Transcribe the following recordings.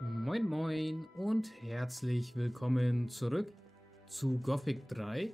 Moin Moin und herzlich willkommen zurück zu Gothic 3.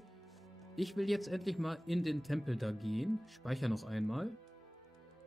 Ich will jetzt endlich mal in den Tempel da gehen. Speicher noch einmal.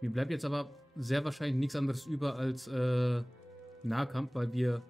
Mir bleibt jetzt aber sehr wahrscheinlich nichts anderes über als äh, Nahkampf, weil wir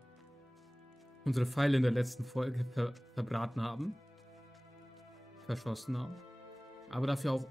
unsere Pfeile in der letzten Folge ver verbraten haben. Verschossen haben. Aber dafür auch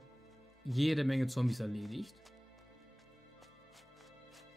jede Menge Zombies erledigt.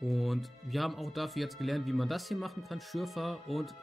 Und wir haben auch dafür jetzt gelernt, wie man das hier machen kann. Schürfer und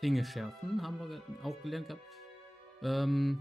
Klinge schärfen haben wir auch gelernt gehabt. Ähm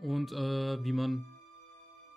und äh, wie man...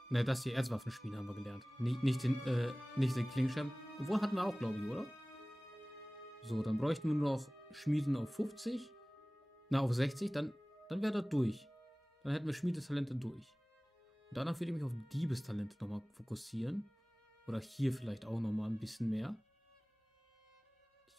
Ne, das hier Erzwaffenspielen haben wir gelernt. Nicht, nicht den, äh, nicht den Klingenschärfen. Obwohl hatten wir auch, glaube ich, oder? So, dann bräuchten wir nur noch Schmieden auf 50. Na, auf 60. Dann, dann wäre das durch. Dann hätten wir Schmiedetalente durch. Und danach würde ich mich auf Diebestalente nochmal fokussieren. Oder hier vielleicht auch nochmal ein bisschen mehr.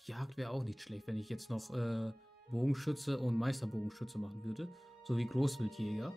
Die Jagd wäre auch nicht schlecht, wenn ich jetzt noch äh, Bogenschütze und Meisterbogenschütze machen würde. So wie Großwildjäger.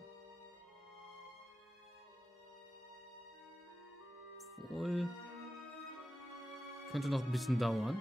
Wohl. Könnte noch ein bisschen dauern.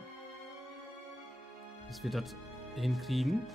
Bis wir das hinkriegen.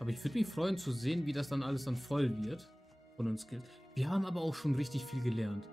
Aber ich würde mich freuen zu sehen, wie das dann alles dann voll wird von uns Skills. Wir haben aber auch schon richtig viel gelernt.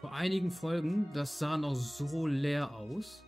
Vor einigen Folgen, das sah noch so leer aus.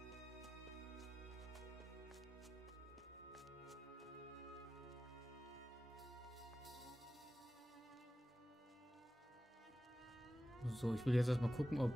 So, ich will jetzt erstmal gucken, ob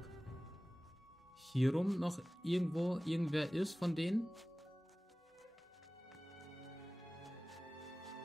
hier rum noch irgendwo irgendwer ist von denen.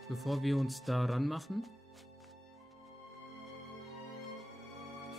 Bevor wir uns daran machen?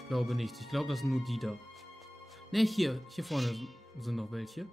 Ich glaube nicht. Ich glaube, das sind nur die da. Ne, hier. Hier vorne sind noch welche.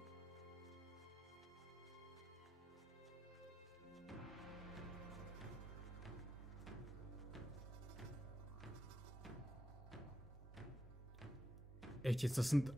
Echt jetzt? Das sind,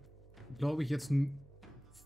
glaube ich, jetzt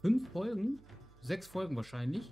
fünf Folgen? Sechs Folgen wahrscheinlich.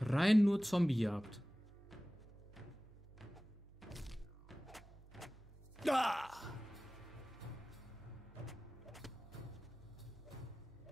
Rein nur Zombiejagd. Da!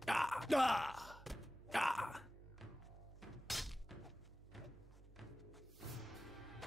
Da! Da! Da!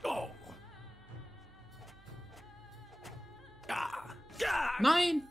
Oh! Da! Da! Nein!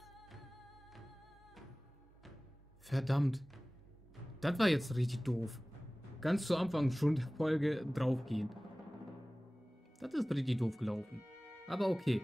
Verdammt. Das war jetzt richtig doof. Ganz zu Anfang schon der Folge draufgehen. Das ist richtig doof gelaufen. Aber okay.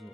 So.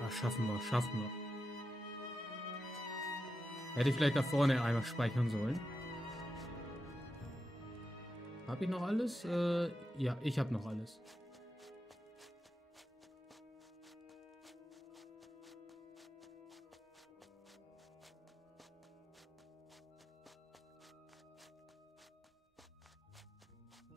Ah, schaffen wir, schaffen wir. Hätte ich vielleicht da vorne einmal speichern sollen. Habe ich noch alles? Äh, ja, ich habe noch alles.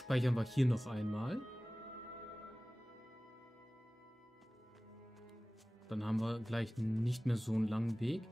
Speichern wir hier noch einmal. Dann haben wir gleich nicht mehr so einen langen Weg.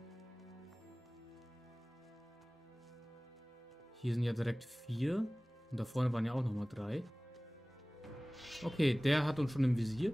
Hier sind ja direkt vier. Und da vorne waren ja auch nochmal drei. Okay, der hat uns schon im Visier.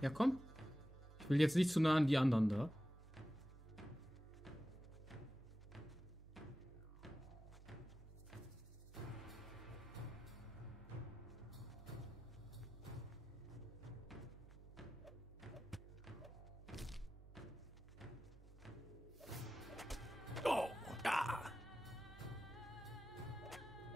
Ja, komm. Ich will jetzt nicht zu nah an die anderen da.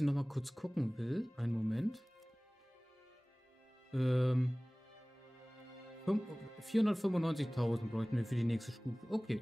Ich noch mal kurz gucken will. Einen Moment. Ähm, 495.000 bräuchten wir für die nächste Stufe. Okay.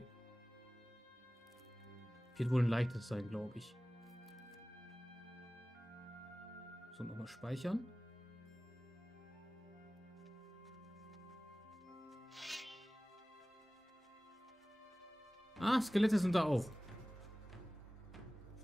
Wird wohl ein leichtes sein, glaube ich. So, nochmal speichern. Ah, Skelette sind da auch.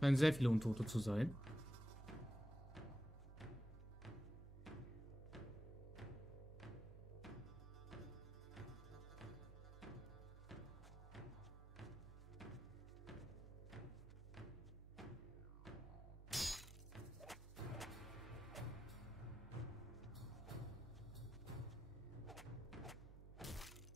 Scheinen sehr viele Untote zu sein.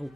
Oh.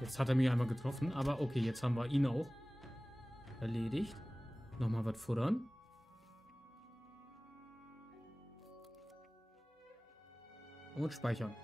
Jetzt hat er mich einmal getroffen, aber okay, jetzt haben wir ihn auch erledigt. Nochmal was futtern. Und speichern.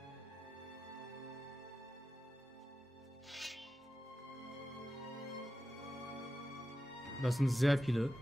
Das sind sehr viele.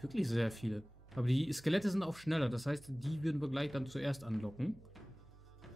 Wirklich sehr viele. Aber die Skelette sind auch schneller. Das heißt, die würden wir gleich dann zuerst anlocken.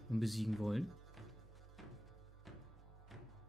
Und besiegen wollen.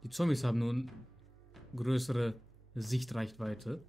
Die Zombies haben nun größere Sichtreichweite.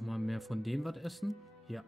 Auch mal mehr von dem was essen. Ja.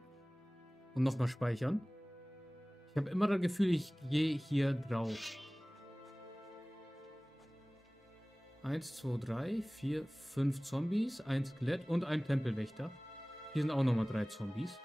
Und nochmal speichern. Ich habe immer das Gefühl, ich gehe hier drauf. 1, 2, 3, 4, 5 Zombies, ein Skelett und ein Tempelwächter. Hier sind auch nochmal drei Zombies.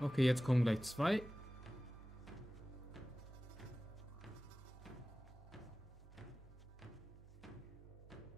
Okay, jetzt kommen gleich zwei.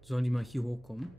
Sollen die mal hier hochkommen?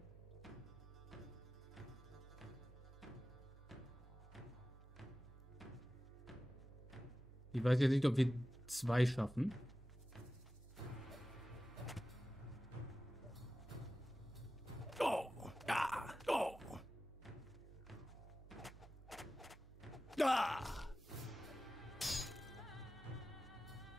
Ich weiß jetzt nicht, ob wir zwei schaffen.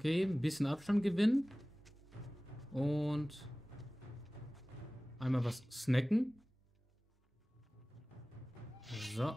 Okay, ein bisschen Abstand gewinnen. Und einmal was snacken. So.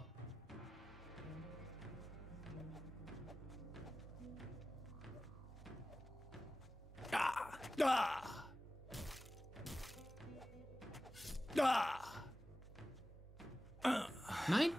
Nein?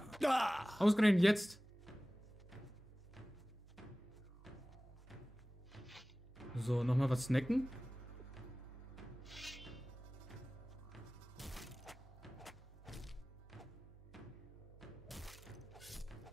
Ausgerechnet jetzt. So, nochmal was snacken.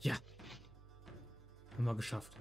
Ja. Haben wir geschafft.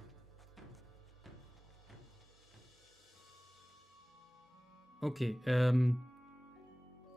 Okay, ähm.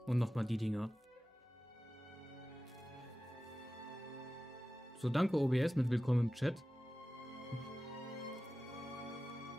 Und nochmal die Dinger. So, danke OBS mit Willkommen im Chat.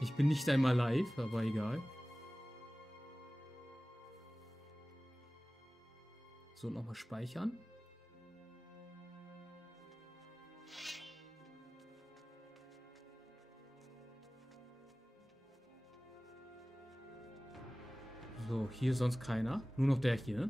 Ich bin nicht einmal live, aber egal. So, nochmal speichern. So, hier sonst keiner. Nur noch der hier.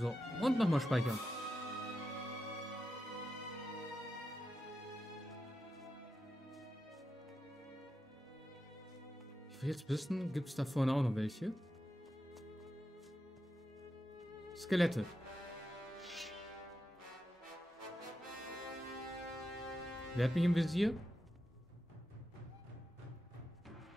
So, und nochmal speichern. Ich will jetzt wissen, gibt es da vorne auch noch welche? Skelette. Wer hat mich im Visier?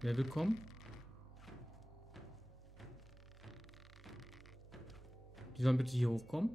Wer will kommen? Die sollen bitte hier hochkommen.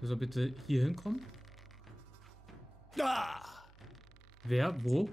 Der soll bitte hier hinkommen. Ah! Wer? Wo?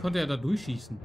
Konnte er da durchschießen?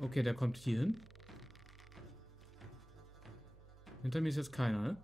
Okay, der kommt hier hin. Hinter mir ist jetzt keiner, ne?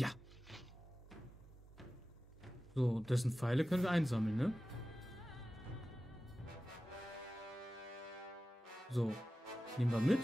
Ja. So, dessen Pfeile können wir einsammeln, ne? So, nehmen wir mit.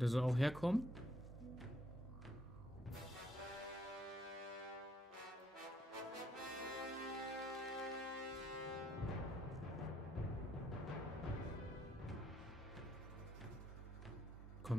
Der soll auch herkommen.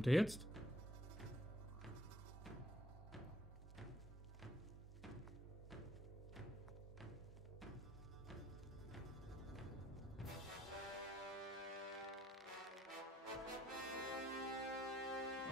Kommt er jetzt?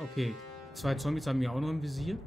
Okay. Zwei Zombies haben wir auch noch im Visier.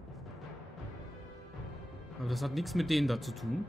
Aber das hat nichts mit denen da zu tun.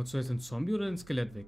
Wir zuerst den Zombie oder den Skelett weg?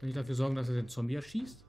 Kann ich dafür sorgen, dass er den Zombie erschießt?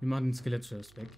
Wir machen den Skelett zuerst weg.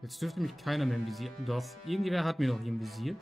Jetzt dürfte mich keiner mehr im Visier. Doch, irgendwer hat mir noch hier im Visier.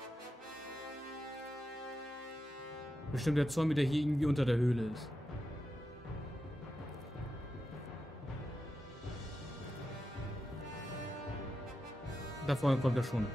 Bestimmt der Zombie, der hier irgendwie unter der Höhle ist. Da vorne kommt er schon.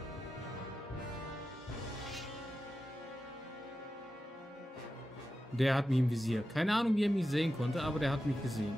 Der hat mich im Visier. Keine Ahnung, wie er mich sehen konnte, aber der hat mich gesehen.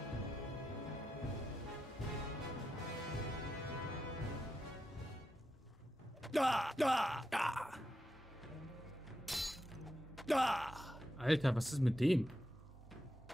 Alter, was ist mit dem?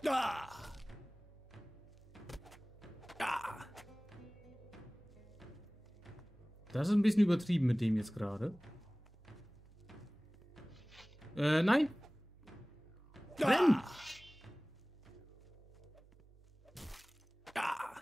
Ah! Ah! Das ist ein bisschen übertrieben mit dem jetzt gerade. Äh, nein. Renn! Ah!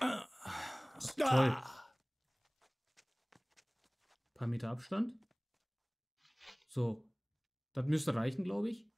Ah! Toll. Ah! paar Meter Abstand. So. Das müsste reichen, glaube ich.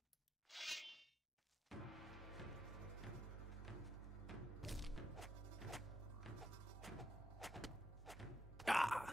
Ah!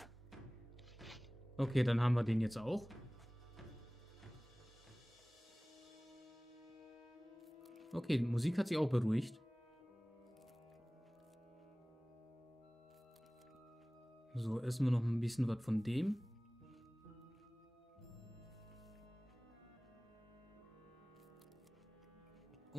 Okay, dann haben wir den jetzt auch. Okay, die Musik hat sich auch beruhigt. So, essen wir noch ein bisschen was von dem.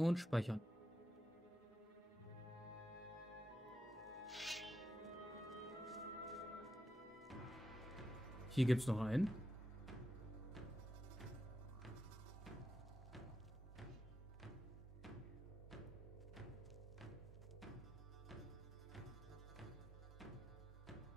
und speichern. Hier gibt es noch einen.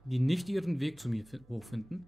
Die nicht ihren Weg zu mir finden.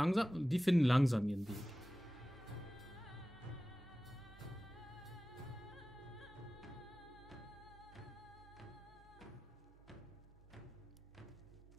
Langsam. Die finden langsam ihren Weg.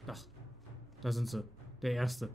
Ach, da sind sie. Der erste.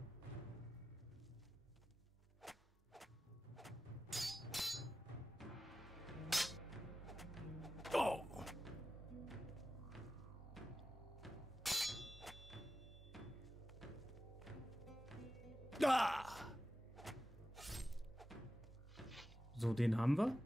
Haben wir.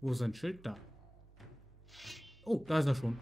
Wo ist sein Schild? Da. Oh, da ist er schon.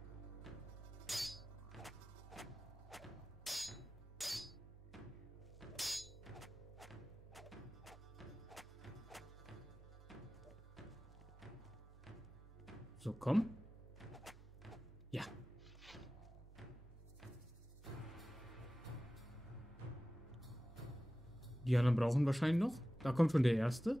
Brauchen wahrscheinlich noch. Da kommt schon der erste.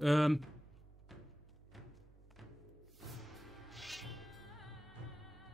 Ähm.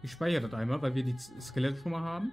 Ich speichere das einmal, weil wir die Skelette schon mal haben.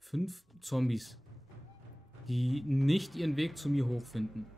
Fünf Zombies, die nicht ihren Weg zu mir hochfinden.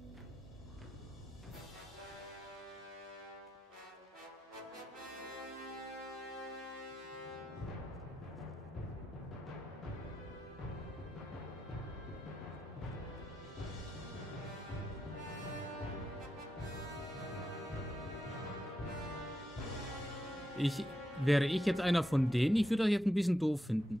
Wäre ich jetzt einer von denen, ich würde das jetzt ein bisschen doof finden.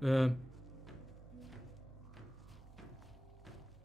Äh.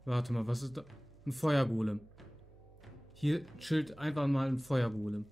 Warte mal, was ist da? Ein Feuergolem. Hier chillt einfach mal ein Feuergolem.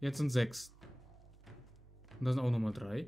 Jetzt sind sechs. Und da sind auch nochmal drei.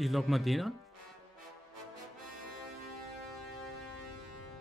Ich, log mal den an.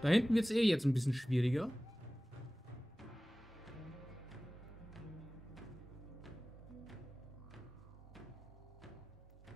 Da hinten wird es eh jetzt ein bisschen schwieriger.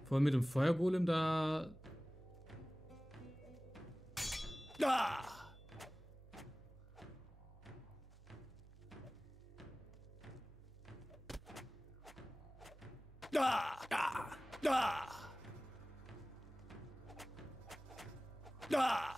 Vor allem mit dem Feuergolem da. Ah.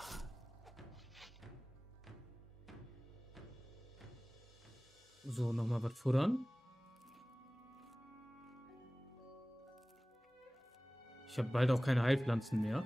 So, nochmal was futtern. Ich habe bald auch keine Heilpflanzen mehr.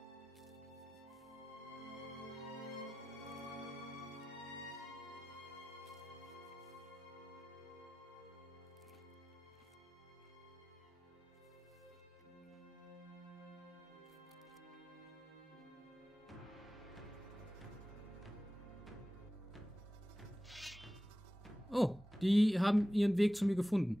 Haben ihren Weg zu mir gefunden.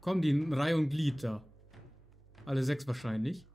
Kommen die in Reihe und Glied da. Alle sechs wahrscheinlich.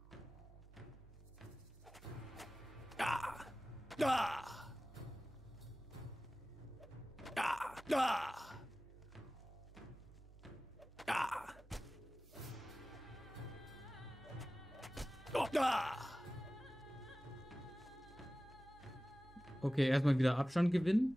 Okay, erstmal wieder Abstand gewinnen.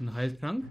Ein Heiltrank.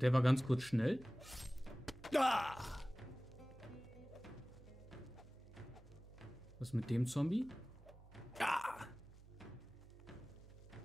Der war ganz kurz schnell. Was mit dem Zombie?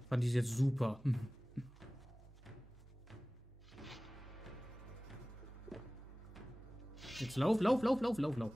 Fand ich jetzt super. Jetzt lauf, lauf, lauf, lauf, lauf, lauf.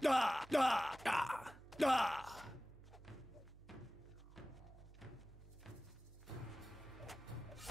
Da, da, da, da.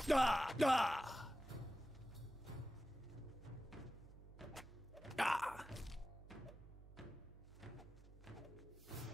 Da, da. Da.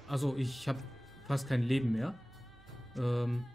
Also ich habe fast kein Leben mehr. Ähm,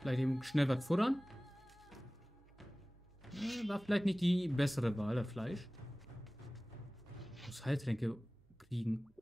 vielleicht eben schnell was futtern. Äh, War vielleicht nicht die bessere Wahl, das Fleisch. Muss Heiltränke kriegen.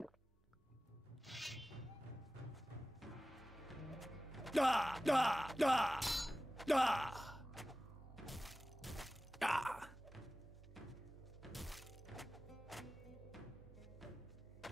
Da, da, da. Da. Da.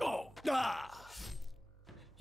Oh, da.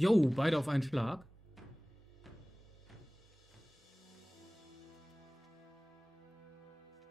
Jo, beide auf einen Schlag.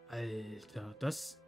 Alter, das,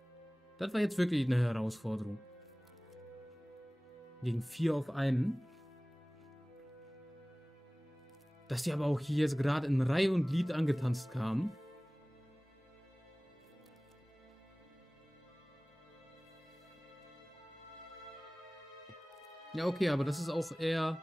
das war jetzt wirklich eine Herausforderung. Gegen vier auf einen. Dass die aber auch hier jetzt gerade in Reihe und Glied angetanzt kamen. Ja, okay, aber das ist auch eher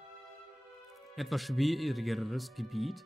etwas schwierigeres Gebiet.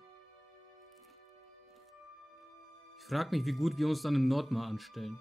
Ich frage mich, wie gut wir uns dann im Nordmar anstellen.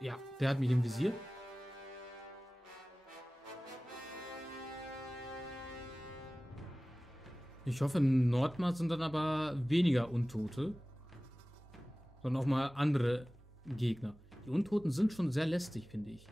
Ja, der hat mich im Visier. Ich hoffe, im Nordmar sind dann aber weniger Untote. Sondern auch mal andere Gegner. Die Untoten sind schon sehr lästig, finde ich.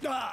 Da.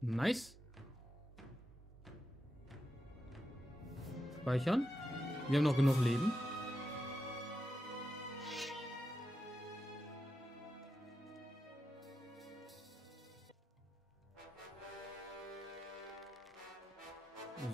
Nice. Speichern. Wir haben noch genug Leben.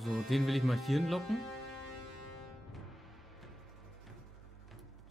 So, den will ich mal hier locken.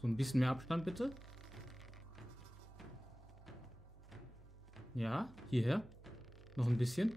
So ein bisschen mehr Abstand bitte. Ja, hierher. Noch ein bisschen.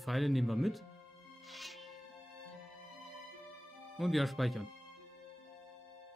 Pfeile, nehmen wir mit. Und wieder speichern.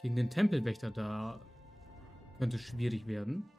Gegen den Tempelwächter da könnte schwierig werden.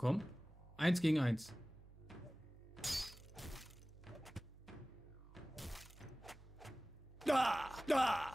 Komm. Eins gegen eins. Da, da.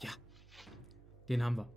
Ja. Den haben wir.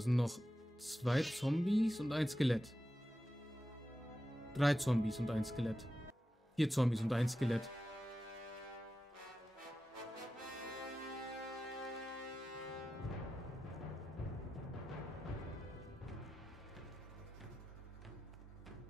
Sind noch zwei Zombies und ein Skelett. Drei Zombies und ein Skelett. Vier Zombies und ein Skelett.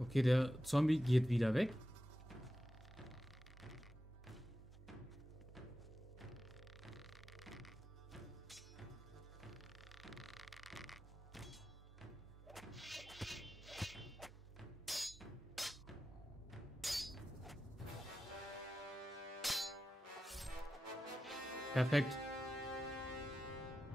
Okay, der Zombie geht wieder weg.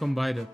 Kommen beide.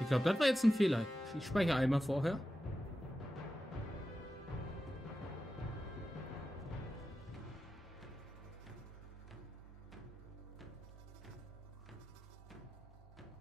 Ich glaube, das war jetzt ein Fehler. Ich speichere einmal vorher.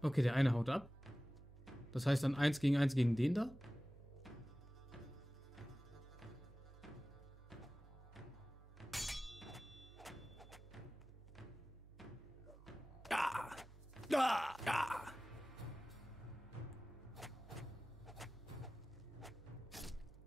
Okay, der eine haut ab. Das heißt dann 1 gegen 1 gegen den. Da!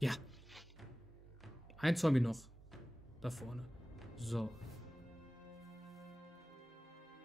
Ja. Ein Zombie noch. Da vorne. So.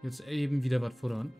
Jetzt eben wieder was futtern.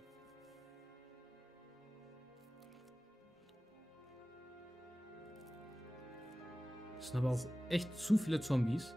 Das sind aber auch echt zu viele Zombies.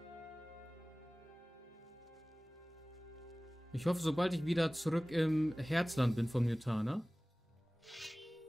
Ich hoffe, sobald ich wieder zurück im Herzland bin von Mutana,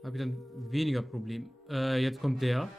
habe ich dann weniger Problem. Äh, jetzt kommt der.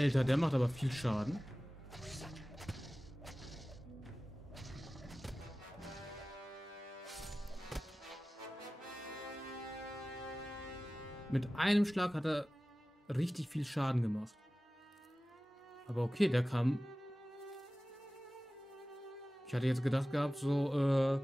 Alter, der macht aber viel Schaden. Mit einem Schlag hat er richtig viel Schaden gemacht. Aber okay, der kam. Ich hatte jetzt gedacht gehabt, so, äh,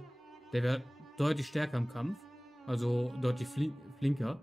der wäre deutlich stärker im Kampf. Also deutlich flin flinker.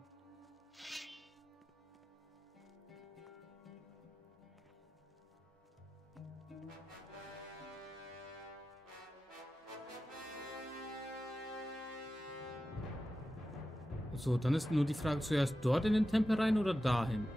So, dann ist nur die Frage zuerst dort in den Tempel rein oder dahin?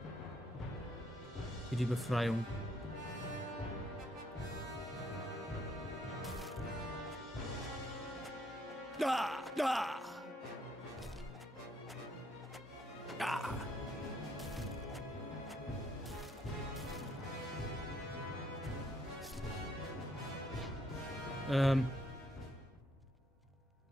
Für die Befreiung.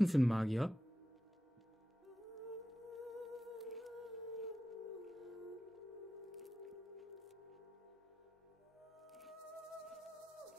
Denn für ein Magier?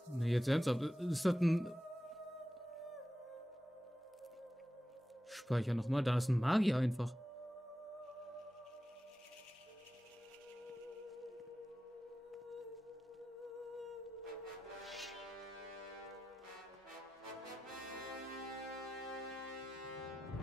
Ne, jetzt ernsthaft. Ist das ein... Speicher nochmal. Da ist ein Magier einfach.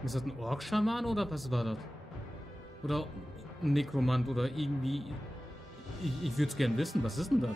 Ist das ein Orkschaman oder was war das? Oder ein Nekromant oder irgendwie... Ich, ich würde es gern wissen. Was ist denn das?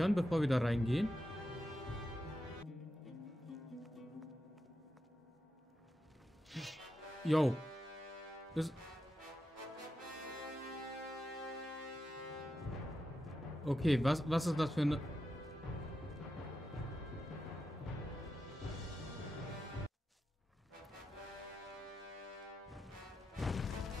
Speichern, bevor wir da reingehen. Yo. Das... Okay, was, was ist das für eine...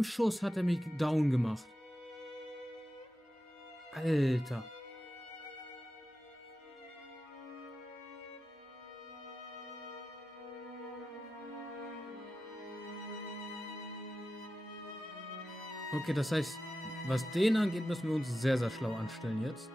einem Schuss hat er mich down gemacht. Alter. Okay, das heißt, was den angeht, müssen wir uns sehr, sehr schlau anstellen jetzt.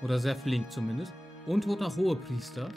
Oder sehr flink zumindest. Und toter Hohepriester.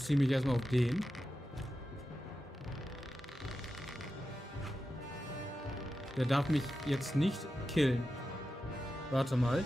Fokussiere mich erstmal auf den. Der darf mich jetzt nicht killen. Warte mal.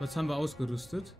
Was haben wir ausgerüstet?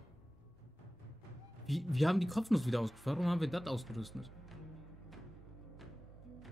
Wie, wir haben die Kopfnuss wieder ausgerüstet. Warum haben wir das ausgerüstet?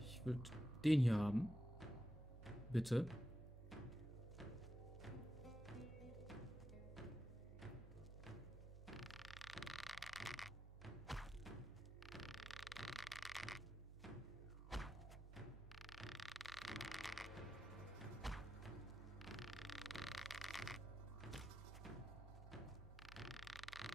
Ich will den hier haben. Bitte.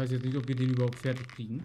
Weiß jetzt nicht, ob wir den überhaupt fertig kriegen.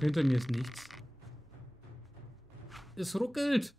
Hoffe, hinter mir ist nichts. Es ruckelt.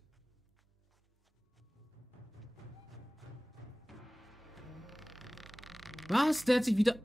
Was? Der hat sich wieder...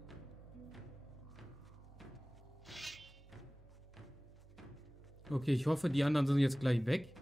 Okay, ich hoffe, die anderen sind jetzt gleich weg.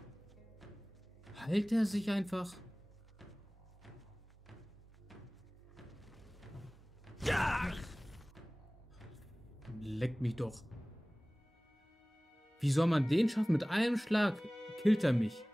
Halt er sich einfach? Leckt mich doch. Wie soll man den schaffen? Mit einem Schlag killt er mich.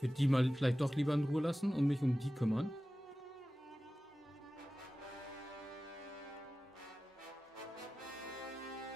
Ich die mal vielleicht doch lieber in Ruhe lassen und mich um die kümmern.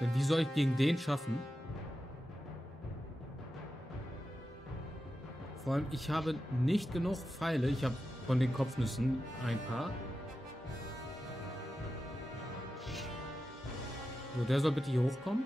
Denn wie soll ich gegen den schaffen? Vor allem, ich habe nicht genug Pfeile. Ich habe von den Kopfnüssen ein paar. So, der soll bitte hier hochkommen.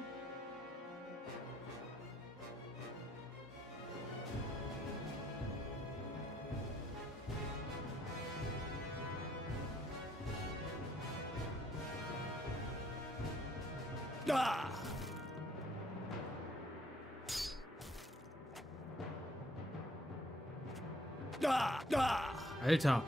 Alter.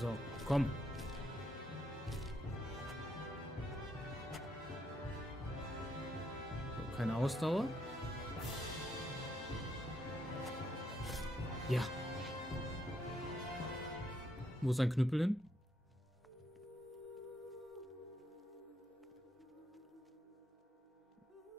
So, komm. So, keine Ausdauer. Ja. Wo ist ein Knüppel hin?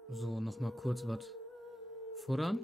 So, noch mal kurz was futtern.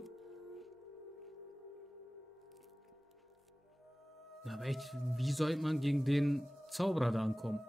Aber echt, wie soll man gegen den Zauberer da ankommen?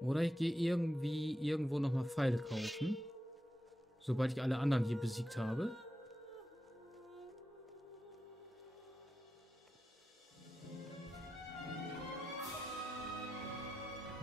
Oder ich gehe irgendwie irgendwo nochmal Pfeile kaufen. Sobald ich alle anderen hier besiegt habe.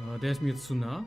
Aber der ist mir jetzt zu nah.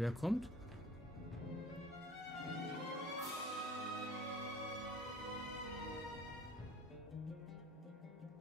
Wer kommt?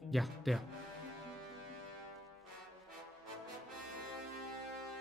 Ja, der.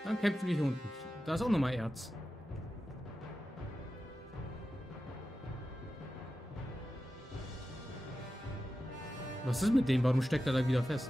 Dann kämpfen wir hier unten. Da ist auch nochmal Erz. Was ist mit dem? Warum steckt er da wieder fest?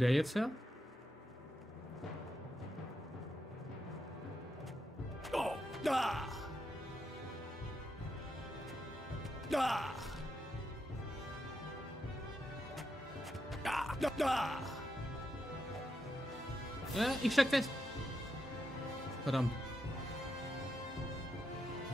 Der jetzt her? Ich steck fest. Verdammt.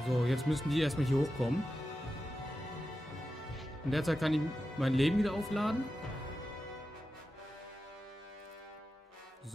So, jetzt müssen die erstmal hier hochkommen. In der Zeit kann ich mein Leben wieder aufladen.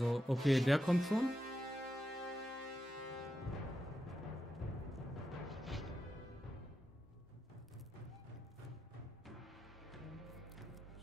So, okay, der kommt schon.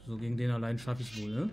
So, gegen den allein schaffe ich wohl, ne?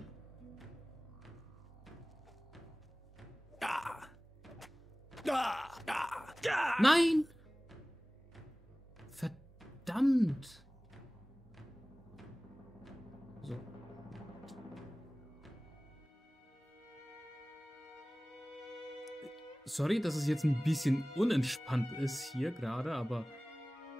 Sorry, dass es jetzt ein bisschen unentspannt ist hier gerade, aber...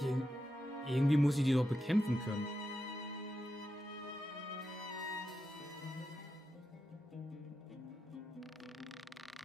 Ir irgendwie muss ich die doch bekämpfen können.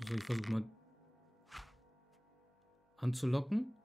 So, ich versuche mal anzulocken.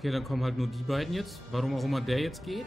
Okay, dann kommen halt nur die beiden jetzt. Warum auch immer der jetzt geht.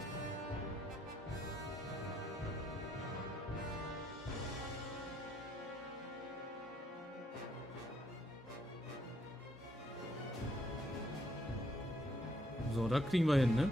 So, da kriegen wir hin, ne?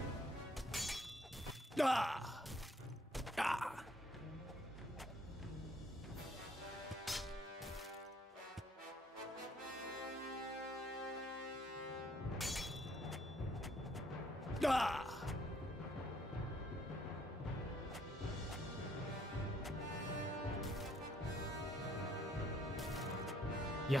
Ja.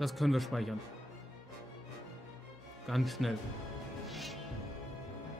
Das können wir speichern. Ganz schnell.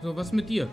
So, was mit dir?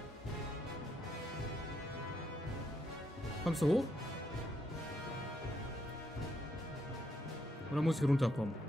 Kommst du hoch? Oder muss ich runterkommen?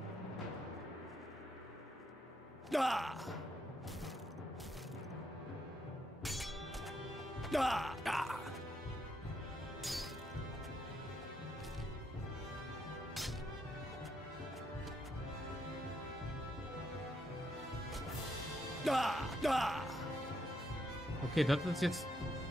Das ist jetzt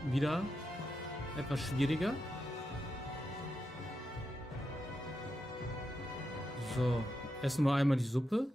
wieder etwas schwieriger. So, essen wir einmal die Suppe.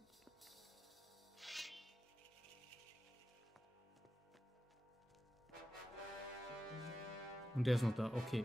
Und der ist noch da, okay.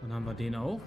Dann haben wir den auch.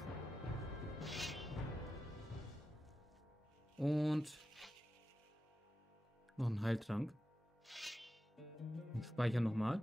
Heiltrank. Und speichern nochmal.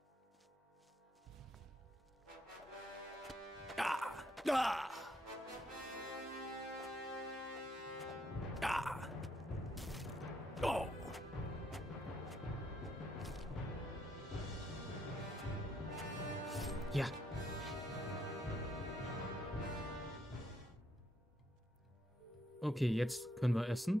Okay, jetzt können wir essen.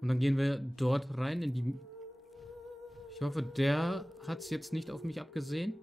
Und dann gehen wir dort rein in die... Ich hoffe, der hat es jetzt nicht auf mich abgesehen.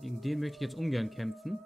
Gegen den möchte ich jetzt ungern kämpfen.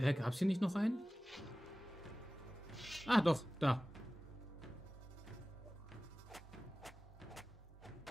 Hä, gab's hier nicht noch einen? Ah, doch, da.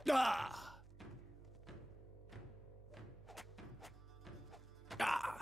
Da. Da.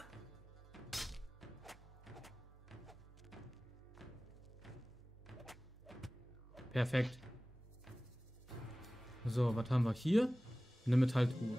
Perfekt. So, was haben wir hier? Eine Metalltruhe.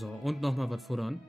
So, und nochmal was futtern.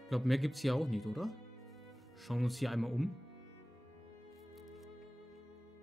Ich glaube, mehr gibt es hier auch nicht, oder? Schauen wir uns hier einmal um.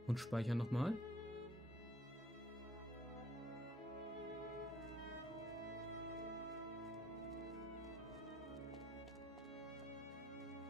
Und speichern nochmal.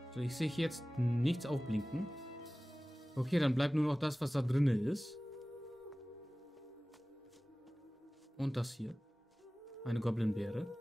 So, ich sehe jetzt nichts aufblinken. Okay, dann bleibt nur noch das, was da drinnen ist. Und das hier. Eine Goblinbeere.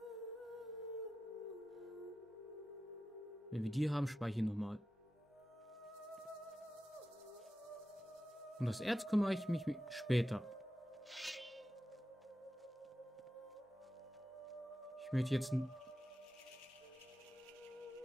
Wenn wir die haben, speichere ich nochmal. Um das Erz kümmere ich mich später. Ich möchte jetzt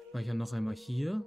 speichere noch einmal hier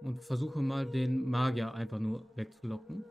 und versuche mal den Magier einfach nur wegzulocken.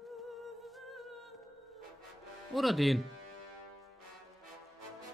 Oder den.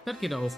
Das geht auch.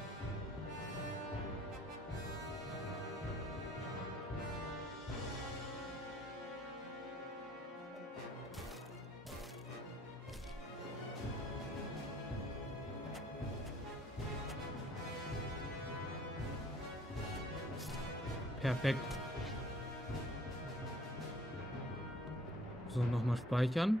Speichern.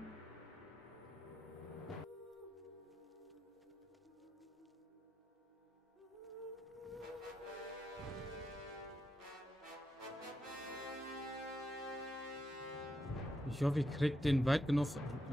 Ich hoffe, ich krieg den weit genug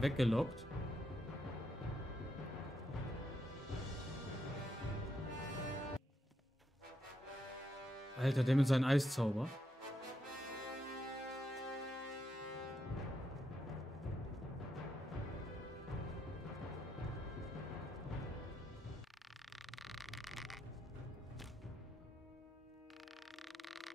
weggelockt. Alter, der mit seinem Eiszauber.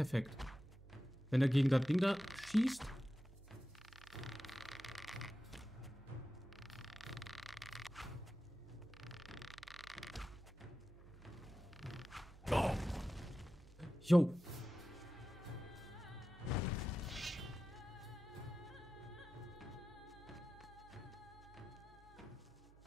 Perfekt. Wenn er gegen das Ding da schießt. Jo.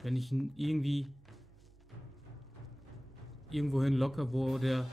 Wenn ich ihn irgendwie irgendwo hin locke, wo der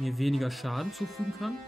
mir weniger Schaden zufügen kann.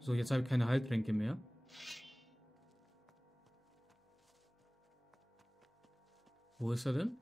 So, jetzt habe ich keine Heiltränke mehr. Wo ist er denn?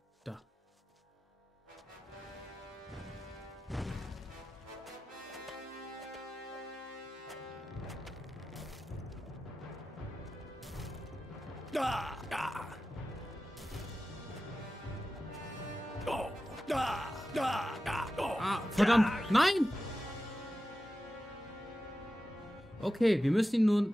Okay, wir müssen ihn nur...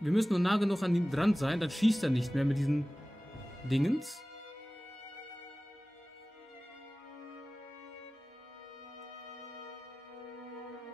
Wir müssen nur nah genug an ihn dran sein, dann schießt er nicht mehr mit diesen Dingens.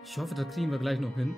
Ich hoffe, das kriegen wir gleich noch hin.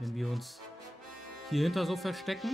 Wenn wir uns hier hinter so verstecken.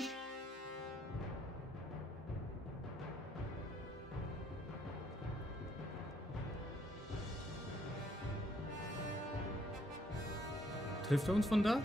Trifft er uns von da?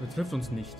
Er trifft uns nicht.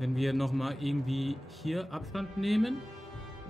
Wenn wir noch mal irgendwie hier Abstand nehmen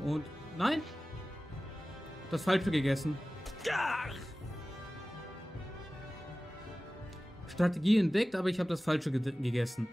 und nein, das falsche gegessen. Strategie entdeckt, aber ich habe das falsche ge gegessen.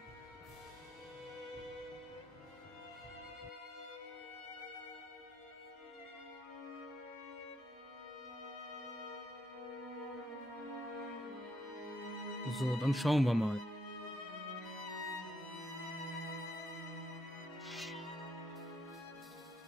So, dann schauen wir mal.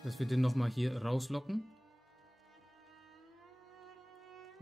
Dass wir den nochmal hier rauslocken.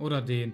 Oder den.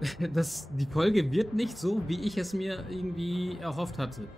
Das, die Folge wird nicht so, wie ich es mir irgendwie erhofft hatte.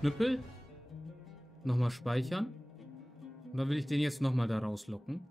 Knüppel. Nochmal speichern. Und dann will ich den jetzt nochmal da rauslocken.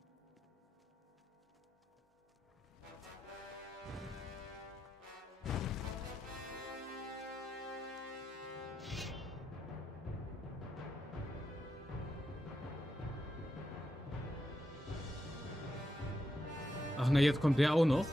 Ach na, jetzt kommt der auch noch.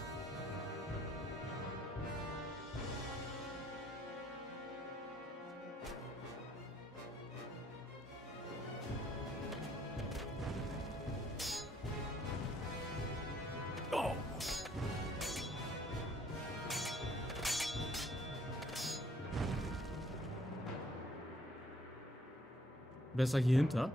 Besser hier hinter.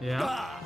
Ja.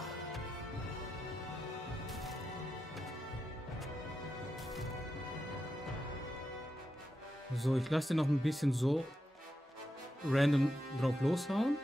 So, ich lasse den noch ein bisschen so random drauf loshauen.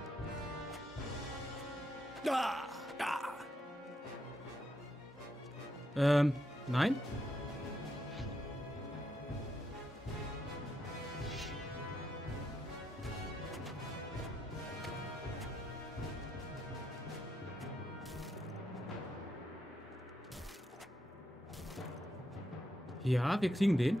Wir kriegen den.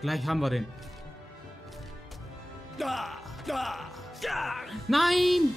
Gleich haben wir den. Ah. Ah. Ah. Nein!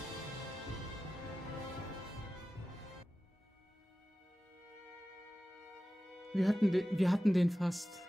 Wir hatten den, wir hatten den fast.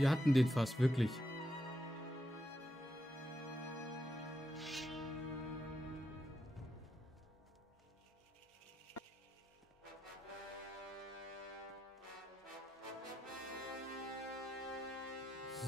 Wir hatten den fast, wirklich.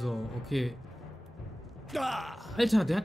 So, okay. Ah. Alter, der hat...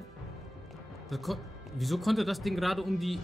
Der kon Wieso konnte das Ding gerade um die...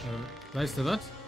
Äh, weißt du was?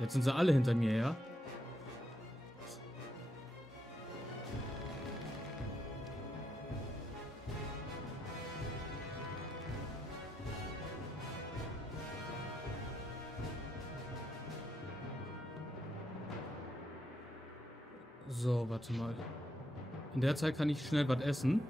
Jetzt sind sie alle hinter mir, ja? So, warte mal. In der Zeit kann ich schnell was essen.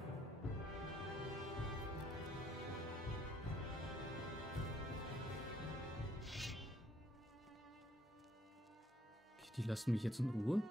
Die lassen mich jetzt in Ruhe.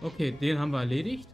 Okay, den haben wir erledigt.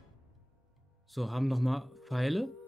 So, haben noch mal Pfeile.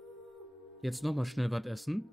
Jetzt noch mal schnell was essen.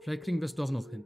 Vielleicht kriegen wir es doch noch hin.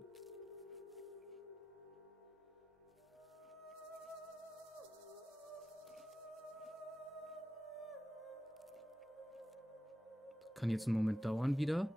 Kann jetzt einen Moment dauern wieder.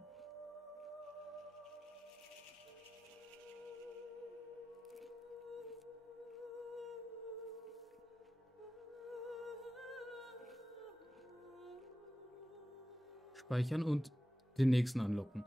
Speichern und den nächsten anlocken.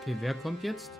Okay, wer kommt jetzt?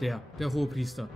Der, der Hohepriester.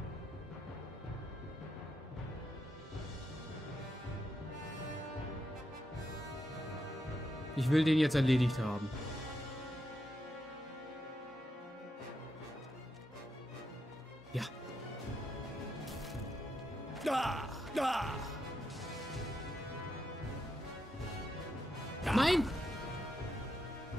Ich will den jetzt erledigt haben.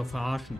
Doch verarschen.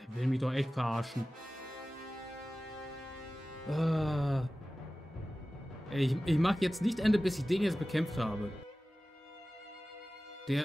Der will mich doch echt verarschen. Ich, ich mach jetzt nicht Ende, bis ich den jetzt bekämpft habe. Der,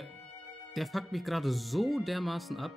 der fuckt mich gerade so dermaßen ab.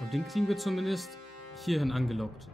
Und den kriegen wir zumindest hierhin angelockt.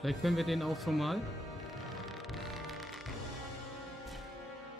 Vielleicht können wir den auch schon mal.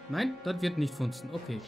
Nein, das wird nicht funzen. Okay.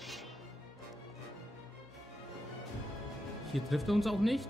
Hier trifft er uns auch nicht.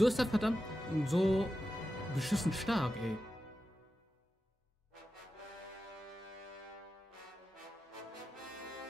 Wieso ist das verdammt so beschissen stark, ey?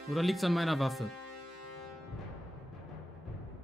Oder liegt es an meiner Waffe?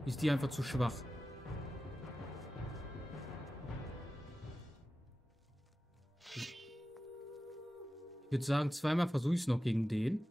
Ist die einfach zu schwach? Ich würde sagen, zweimal versuche ich es noch gegen den.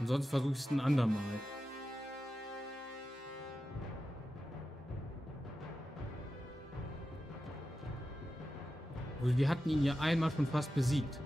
Und sonst versuche ich es ein andermal. Obwohl, Wir hatten ihn ja einmal schon fast besiegt.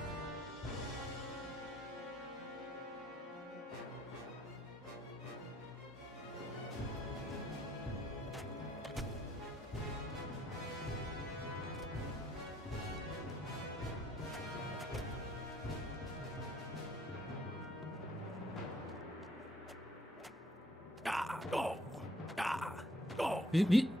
Wie? wie?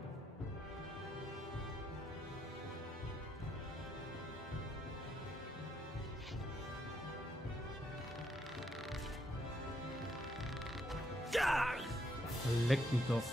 Mich doch.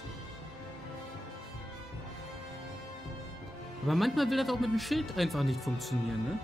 Aber manchmal will das auch mit dem Schild einfach nicht funktionieren, ne?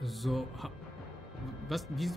So, was, wie,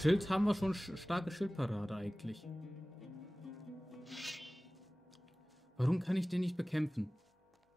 Schild haben wir schon sch- starke Schildparade eigentlich. Kann ich den nicht bekämpfen?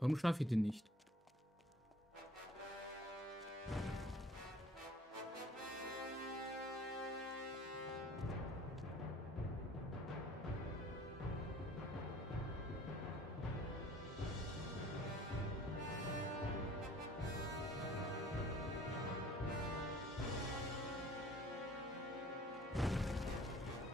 Warum schaffe ich den nicht?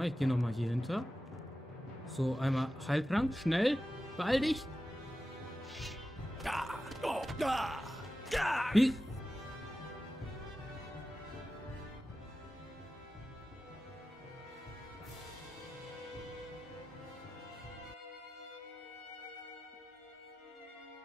Mal, ich gehe nochmal hier hinter. So, einmal Heiltrank, schnell, beeil dich. Wie?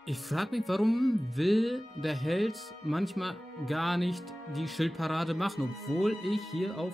Ich frage mich, warum will der Held manchmal gar nicht die Schildparade machen, obwohl ich hier auf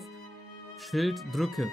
Schild drücke.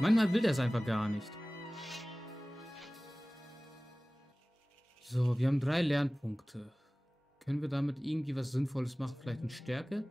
Manchmal will der es einfach gar nicht. So, wir haben drei Lernpunkte. Können wir damit irgendwie was Sinnvolles machen? Vielleicht in Stärke?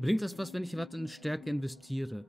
Bringt das was, wenn ich was in Stärke investiere?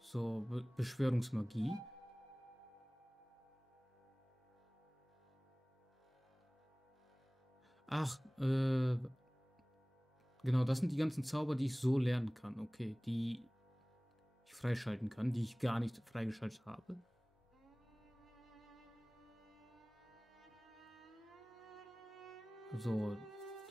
So, Be Beschwörungsmagie. Ach, äh, genau, das sind die ganzen Zauber, die ich so lernen kann. Okay, die ich freischalten kann, die ich gar nicht freigeschaltet habe. So,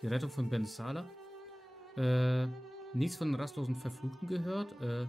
die Rettung von Ben Sala. Äh, nichts von rastlosen Verfluchten gehört. Äh,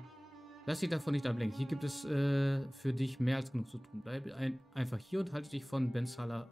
lass dich davon nicht ablenken. Hier gibt es äh, für dich mehr als genug zu tun. Bleib ein, einfach hier und halte dich von Ben Sala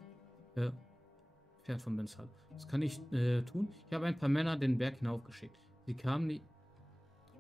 fern von Ben Sala. Das kann ich äh, tun. Ich habe ein paar Männer den Berg hinaufgeschickt. Sie kamen, nie,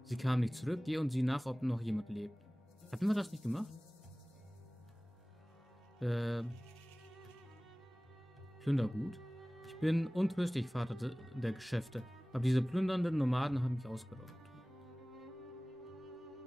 sie kamen nicht zurück. Geh und sieh nach, ob noch jemand lebt. Hatten wir das nicht gemacht? Äh, Plündergut. Ich bin untröstlich, Vater de, der Geschäfte. Aber diese plündernden Nomaden haben mich ausgeraubt.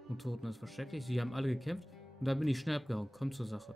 Und Toten, das war schrecklich. Sie haben alle gekämpft und da bin ich schnell abgehauen. Komm zur Sache.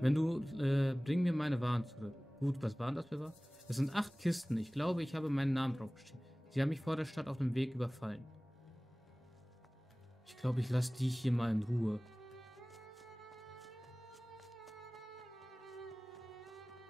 Wenn du, äh, bring mir meine Waren zurück. Gut, was waren das für Waren? Es sind acht Kisten. Ich glaube, ich habe meinen Namen draufgeschrieben. Sie haben mich vor der Stadt auf dem Weg überfallen. Ich glaube, ich lasse die hier mal in Ruhe.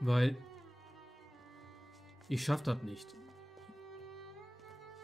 Weil ich schaffe das nicht.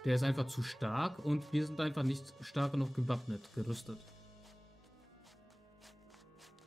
Der ist einfach zu stark und wir sind einfach nicht stark genug gewappnet, gerüstet.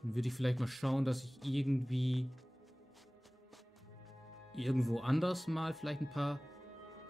Dann würde ich vielleicht mal schauen, dass ich irgendwie irgendwo anders mal vielleicht ein paar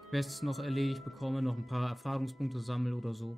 Quests noch erledigt bekomme, noch ein paar Erfahrungspunkte sammle oder so.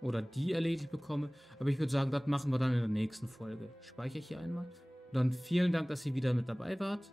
Oder die erledigt bekomme. Aber ich würde sagen, das machen wir dann in der nächsten Folge. Speichere ich hier einmal. Dann vielen Dank, dass ihr wieder mit dabei wart.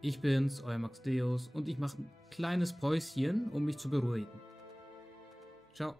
Ich bin's, euer Max Deus und ich mache ein kleines Päuschen, um mich zu beruhigen. Ciao.